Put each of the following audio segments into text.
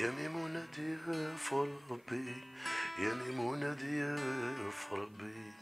يا ميمونة ضياف ربي يا ميمونة ضياف ربي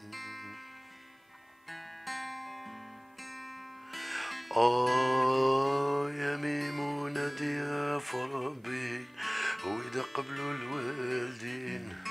آه يا ميمونة ضياف ربي وإذا قبلوا الوالدين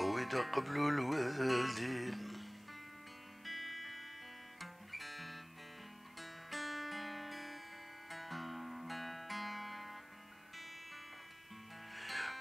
وإذا قبلوا الوالدين.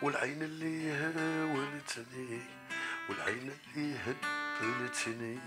والعين اللي هاولتني والعين اللي هبلتني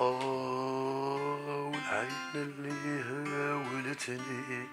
آه والعين اللي هاولتني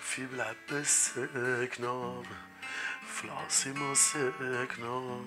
في بالعباس ساكنة في العاصمة ساكنة.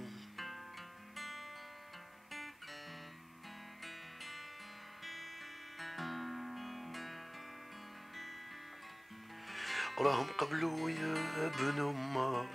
راهم قبلوا يا ابن أمه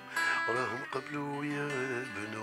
راهم قبلوا يا ابن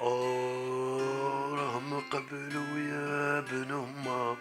آه راهم قبلوا يا ابن أمه.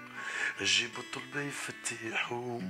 جيبوا الطلبة يفتحوا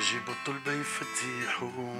جيبوا الطلبة يفتحوا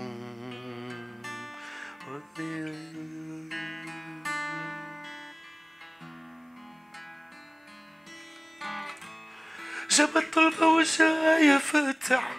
جاب الطلبة وجاي يفتح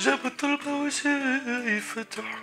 جاب الطلبة وجاي يفتح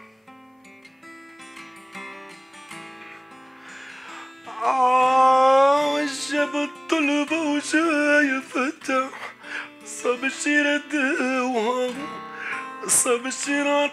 آه جاب الطلبة وجاي يفتح صاب الشيرة دوا صاب الشيرة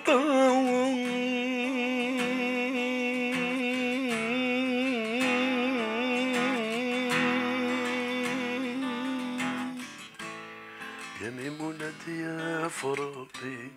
يا ميمونة ضياف ربي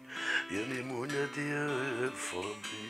يا ميمونة ضياف ربي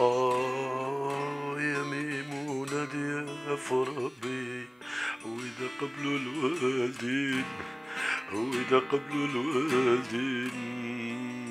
آه يا ميمونة ضياف ربي وإذا قبلوا الوالدين وإذا قبلوا الوالدين.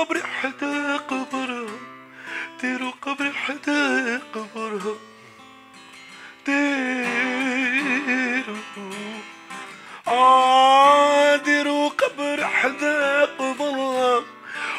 قبر حدا قبرها ديروا قبر حدا قبرها ديروا آه ديروا قبر حدا قبرها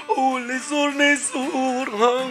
واللي يزورني يزورها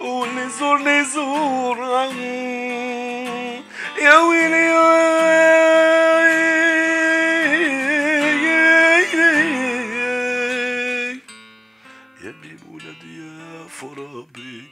واللي يزورني يزورها يا ويلي. ضياف ربي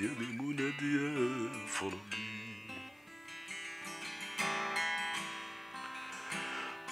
يا ميمونة ضياف ربي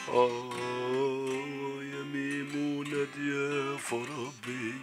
آه يا ميمونة ضياف ربي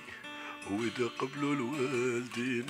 وإذا قبلوا الوالدين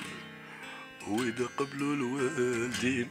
وإذا قبلوا الوالدين.